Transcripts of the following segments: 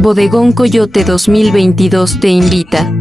Bodegón Coyote 2022 te invita.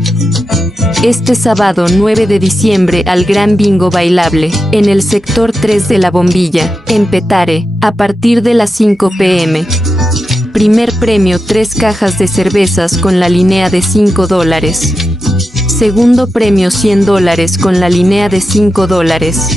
Este sábado 9 de diciembre al Gran Bingo Bailable, en el sector 3 de la Bombilla, en Petare, a partir de las 5 pm. Primer premio 3 cajas de cervezas con la línea de 5 dólares. Segundo premio 100 dólares con la línea de 5 dólares.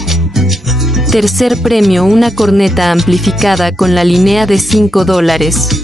Tercer premio una corneta amplificada con la línea de 5 dólares.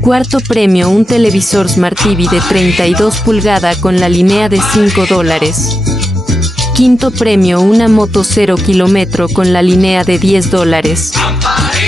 Cuarto premio un televisor Smart TV de 32 pulgada con la línea de 5 dólares. Quinto premio una moto 0 kilómetro con la línea de 10 dólares.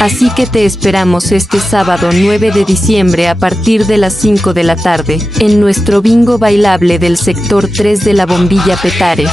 Así que te esperamos este sábado 9 de diciembre a partir de las 5 de la tarde, en nuestro bingo bailable del sector 3 de la bombilla Petare.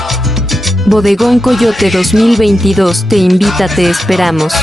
Bodegón Coyote 2022 te invita, te esperamos.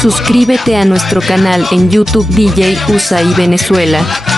Suscríbete a nuestro canal en YouTube DJ USA y Venezuela.